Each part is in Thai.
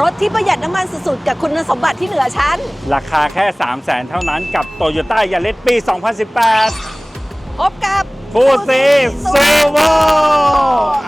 รถที่ประหยัดน้ำมันสุดๆ กับคุณสมบัติที่เหนือชั้น ราคาแค่ 3 0 0แสนเท่านั้นกับ Toyota Yaris ปี 2018 พบกับฟูซีเซโว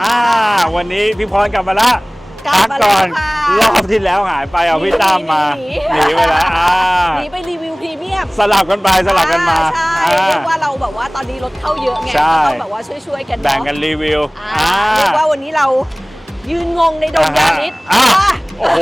อ่า วันนี้พี่พรกลับมาละกลับพักมาก่อน แล้วค่ะรอบที่แล้วหายไปเอาพี่ตั้มมาหนีหนีไปแล้วอ่าหนีไปรีวิวพรีเมียมสลับกันไปสลับกันมาอ่ใช่อ่า เรียกว่าเราแบบว่าตอนนี้รถเข้าเยอะไงใช่ต้องแบบว่าช่วยๆกันเนาะแบ่งกันรีวิวอ่า เรียกว่าวันนี้เรา ยืนงงในดงยาริสอ่าอ่าโอ้โห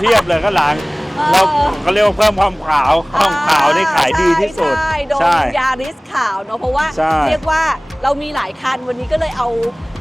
เทียบเลยข้างหลังเออ เราเขาเรียกว่าเพิ่มความขาวความขาวนี่ขายดีที่สุด ใช่ใช่โดนใช่ยาริสขาวเนาะเพราะว่าใช่ เรียกว่าเรามีหลายคันวันนี้ก็เลยเอา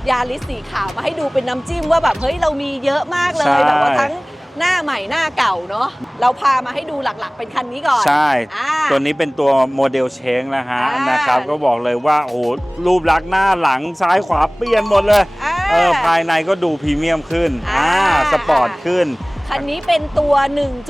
ยาริสสีขาวมาให้ดูเป็นน้ำจิ้มว่าแบบเฮ้ยเรามีเยอะมากเลยแบบว่าทั้งหน้าใหม่หน้าเก่าเนาะเราพามาให้ดูหลักๆ เป็นคันนี้ก่อนใช่ อ่า ตัวนี้เป็นตัวโมเดลเชงนะฮะอ่านนะครับ ก็บอกเลยว่าโอ้โหรูปลักษณ์หน้าหลังซ้ายขวาเปลี่ยนหมดเลย อ่า เออภายในก็ดูพรีเมียมขึ้นอ่าอ่าสปอร์ตขึ้น คันนี้เป็นตัว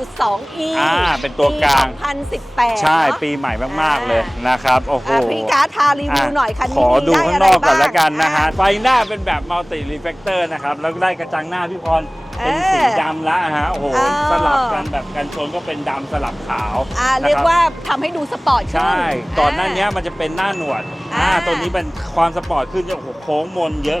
1.2e อ่าเป็นตัวกลางปี2018 ใช่เนอะปีใหม่มากๆเลยนะครับโอ้โหอะพี่การ์ดพารีวิวหน่อยคันขนี้อดูมีข้างได้นอกก่อนอะไรละกันนะฮะบ้างไฟหน้าเป็นแบบมัลติรีเฟกเตอร์นะครับแล้วก็ได้กระจังหน้าพี่พรเป็นสีเออดำแล้วฮะโอ้โหเออสลับกันแบบกันชนก็เป็นดำสลับขาวอ่านะคบเรียกว่าทำให้ดูสปอร์ตขึ้น ใช่ก่อนหน้านี้มันจะเป็นหน้าหนวดอ่าอ่าตัวนี้เป็นความสปอร์ตขึ้นจะโอ้โหโค้งมนเยอะ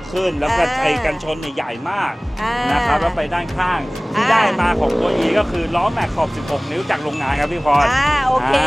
ขึ้น แล้วก็อ่า ไอ้กันชนเนี่ยใหญ่มากอ่า นะครับแล้วไปด้านข้างที่อ่า ได้มาของตัว E ก็คือล้อแม็กขอบ 16 นิ้วจากโรงงานครับพี่พรอ่าโอเคา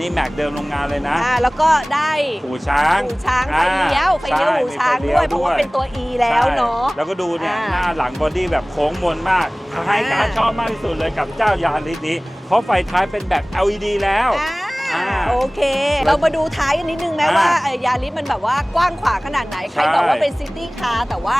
นี่แม็กเดิมโรงงานเลยนะ อ่าแล้วก็ได้หูช้างหูช้างไฟเลี้ยวไฟเลี้ยวใช่หูช้างมีไฟด้วยเพราะว่าเป็นตัว E แล้วเนาะใช่แล้วก็ดูเนี่ยอ่าหน้าหลังบอดี้แบบโค้งมนมากให้การชอบมากที่สุดเลยกับเจ้ายาริสนี้เพราะไฟท้ายเป็นแบบ LED แล้วอ่าอ่าโอเค เรามาดูท้ายกันนิดนึงไหมอ่าว่าเอ่อยาริสมันแบบว่ากว้างขวางขนาดไหน ใครใช่บอกว่าเป็นซิตี้คาร์แต่ว่า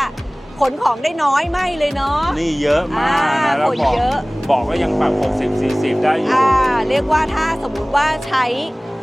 ขนของได้น้อยไม่เลยเนาะ นี่เยอะมากอ่านะแล้วคนบอกเยอะ บอกก็ยังแบบ60 40 ได้อยู่ อ่าเรียกว่าถ้าสมมุติว่าใช้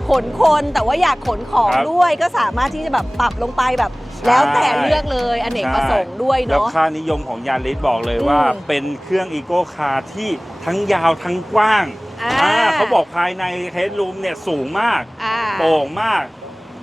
ขนคนแต่ว่าอยากขนของครับด้วยก็สามารถที่จะแบบปรับลงไปแบบ ใช่ แล้วแต่เลือกเลยอเนกประสงค์ด้วยแล้วเนาะ ค่านิยมของยาริสบอกเลยว่าอืมเป็นเครื่องอีโก้คาร์ที่ทั้งยาวทั้งกว้างอ่า อ่าเขาบอกภายในเฮดรูมเนี่ยสูงมากอ่าโปร่งมาก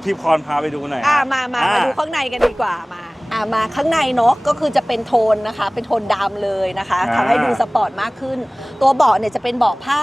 พี่พรพาไปดูหน่อยอ่าฮะมามาอ่มาดูข้างในกันดีกว่ามา อ่ามาข้างในเนาะก็คือจะเป็นโทนนะคะ เป็นโทนดำเลยนะคะอ่า ทำให้ดูสปอร์ตมากขึ้น ตัวเบาะเนี่ยจะเป็นเบาะผ้า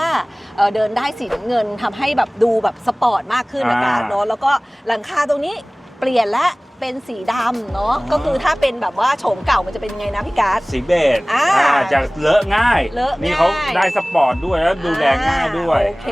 เอ่อเดินได้สีน้ำเงินทำให้แบบดูแบบสปอร์ตมากขึ้นนะคะเนาะแล้วก็หลังคาตรงนี้เปลี่ยนและเป็นสีดำเนาะก็คือถ้าเป็นแบบว่าโฉมเก่ามันจะเป็นยังไงนะพี่การ์ด สีเบจอ่าอ่าจะเลอะง่าย เลอะง่าย นี่เขาได้สปอร์ตด้วยแล้วดูแลง่ายด้วยอ่าโอเค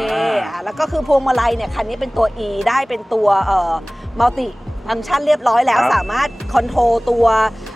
อ่าแล้วก็คือพวงมาลัยเนี่ยคันนี้เป็นตัว E ได้เป็นตัวเอ่อมัลติ ฟังก์ชันเรียบร้อยแล้วครับสามารถคอนโทรลตัว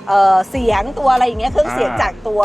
เอ่อเสียงตัวอะไรอย่างเงี้ยเครื่องเสียงอ่าจากตัว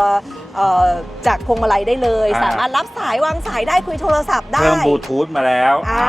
เอ่อจากพวงมาลัยได้เลย อ่า สามารถรับสายวางสายได้คุยโทรศัพท์ได้ เพิ่มบลูทูธมาแล้วอ่า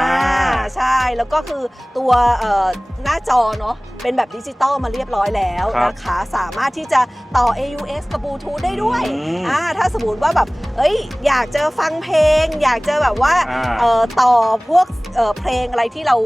ใช่แล้วก็คือตัวเอ่อหน้าจอเนาะเป็นแบบดิจิตอลมาเรียบร้อยแล้วครับนะคะสามารถที่จะต่อ AUX กับ Bluetooth ได้ด้วยอืมอ่าถ้าสมมติว่าแบบเอ้ยอยากจะฟังเพลง อยากจะแบบว่าอ่า เอ่อต่อพวกเอ่อเพลงอะไรที่เรา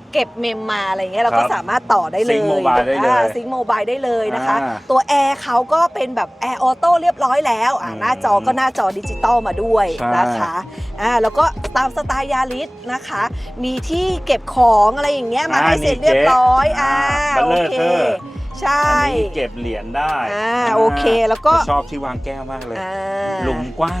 เก็บเมมมาอะไรเงี้ยเราก็ครับสามารถต่อได้เลยซิงค์โมบายได้เลยซิงโมบายได้เลยนะคะ อ่าตัวแอร์เขาก็เป็นแบบแอร์ออโต้เรียบร้อยแล้วอ่าอืมหน้าจอก็หน้าจอดิจิตอลมาด้วยใช่ นะคะอ่าแล้วก็ตามสไตล์ยาริสนะคะ มีที่เก็บของอะไรอย่างเงี้ยมาอ่าให้เสร็จนี่เรียบร้อยเก๋อ่าอ่าโอเคเบลเลอร์เทอร์ใช่ อันนี้เก็บเหรียญได้อ่าโอเคแล้วก็ ชอบที่วางแก้วมากเลย อ่า หลุมกว้าง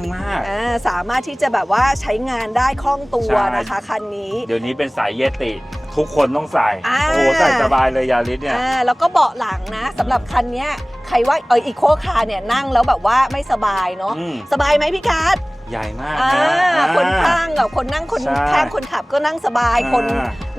มาก อ่าสามารถที่จะแบบว่าใช้งานได้คล่องตัวใช่ นะคะคันนี้ เดี๋ยวนี้เป็นสายเยติ ทุกคนต้องใส่ อ่า โอ้โหใส่สบายเลยยาริสเนี่ย อ่าแล้วก็เบาะหลังนะสำหรับคันเนี้ยใครว่าเอออีโคคาร์เนี่ยนั่งแล้วแบบว่าไม่สบายเนาะอืม สบายไหมพี่การ์ดใหญ่มากอ่านะคนข้างกับคนนั่งคนใช่ ข้างคนขับก็นั่งสบายอ่าคน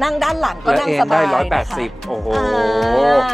นั่งด้านหลังก็และนั่งเอ็สนบาได้ยร้อยแปดนะคะสิบโอ้โหอ่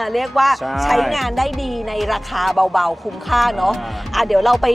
าเรียกว่าใช่ ใช้งานได้ดีในราคาเบาๆคุ้มค่าเนาะ อ่าอะเดี๋ยวเราไป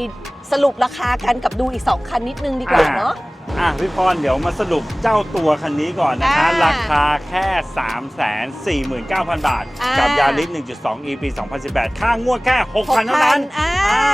สรุปราคากันกับดูอีก 2 คันนิดนึงดีกว่าอ่าเนาะ อะพี่พรเดี๋ยวมาสรุปเจ้าตัวคันนี้ก่อนนะคะ อ่าราคาแค่ 3 4 9 0 0 0 บาท อ่ากั กับยาริส1.2 e ปี 2018 ค่างวดแค่ 6,000เท่านั้น อ่าอ่า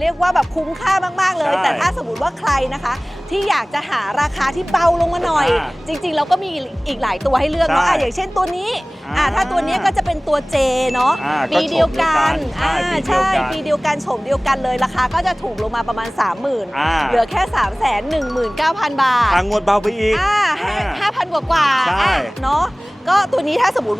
เรียกว่าแบบคุ้มค่ามาก ๆ เลย ใช่แต่ถ้าสมมติว่าใครนะคะ ที่อยากจะหาราคาที่เบาลงมาหน่อย อ่าจริงๆเราก็มีอีกหลายตัวให้เลือกเนาะใช่อะอย่างเช่นตัวนี้อ่าอ่าถ้าตัวนี้ก็จะเป็นตัว J เนาะอ่าปีเดียวกันก็อ่าโฉมเดียวกันใช่ใช่ปีปีเดีเดียวกันยวกันโฉมเดียวกันเลยราคาก็จะถูกลงมาประมาณ 30,000 อ่า เหลือแค่ 3 1 9 0 0 0 บาท ทางงวดเบาไปอีกอ่าให้อ่า ห้าพันกว่ากว่าๆใช่อะเนาะ ก็ตัวนี้ถ้าสมมติ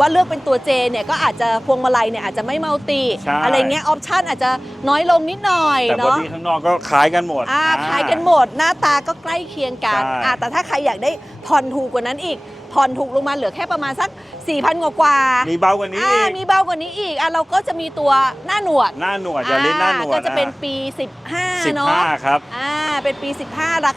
ว่าเลือกเป็นตัว J เนี่ยก็อาจจะพวงมาลัยเนี่ยอาจจะไม่มัลติใช่ อะไรเงี้ยออปชันอาจจะน้อยลงนิดหน่อยแต่บอเนาะดี้ข้างนอกก็คล้ายกันหมด อ่าอ่ขายกันหมดหน้าตาก็ใกล้เคียงกันใช่ อ่าแต่ถ้าใครอยากได้ผ่อนถูกกว่านั้นอีก ผ่อนถูกลงมาเหลือแค่ประมาณสัก 4,000 กว่ากว่าๆมีเบากว่านี้อ่าอีกมีเบากว่านี้อีกอะเราก็จะมีตัวหน้าหนวดหน้าหนวดอย่าเล่นหน้าหนวดก็จะเป็นอ่ปี สิบ15เนาะ ห้าครับ อ่า เป็นปี 15 รา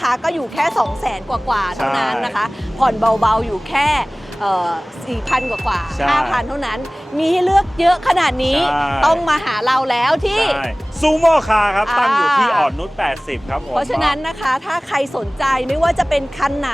คาก็อยู่แค่ 2 0 0 0 0 0กว่ากว่าๆเท่านั้นใช่นะคะ ผ่อนเบาๆ อยู่แค่เอ่อ 4,000 กว่ากว่าใช่5,000 เท่านั้น มีให้เลือกเยอะขนาดนี้ใช่ ต้องมาหาเราแล้วที่ ใช่ซูโม่คาร์ครับตั้งอยู่ที่อ่าอ่อนนุช80 ครับผม เพราะฉะนั้นนะคะถ้าใครสนใจไม่ว่าจะเป็นคันไหน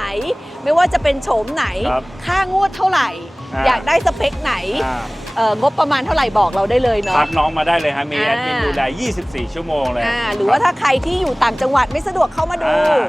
ไม่ว่าจะเป็นโฉมไหน ครับค่างวดเท่าไหร่ อ่า อยากได้สเปคไหนอ่าเอ่องบประมาณเท่าไหร่บอกเราได้เลยเนาะ ทักน้องมาได้เลยฮะมีอ่า แอดมินดูแล 24 ชั่วโมงเลยอ่าหรือว่าถ้าใครที่อยู่ต่างจังหวัดไม่สะดวกเข้ามาดู อ่า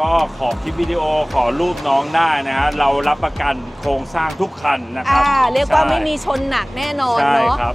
ก็ขอคลิปวิดีโอขอรูปน้องได้นะฮะเรารับประกันโครงสร้างทุกคันนะครัอ่าบเรียกว่าใช่ไม่มีชนหนักแน่นอนใช่เนาะครับ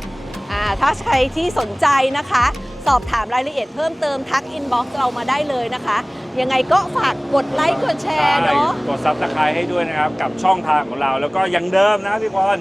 อ่าถ้าใครที่สนใจนะคะ สอบถามรายละเอียดเพิ่มเติมทักอินบ็อกซ์เรามาได้เลยนะคะ ยังไงก็ฝากกดไลค์กดแชร์เนาะกดซับสไครต์ให้ด้วยนะครับ กับช่องทางของเรา แล้วก็ยังเดิมนะพี่พร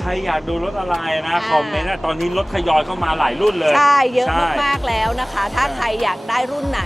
ใครอยากดูรถอะไรนะ อ่า คอมเมนต์นะตอนนี้รถทยอยเข้ามาหลายรุ่นเลย ใช่ เยอะใช่มากๆแล้วนะคะ ถ้าใช่ ใครอยากได้รุ่นไหน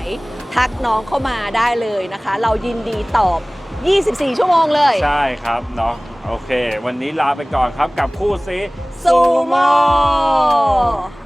ทักน้องเข้ามาได้เลยนะคะ เรายินดีตอบ 24 ชั่วโมงเลย ใช่ครับเนาะโอเค วันนี้ลาไปก่อนครับกับคู่ซี ซูโม่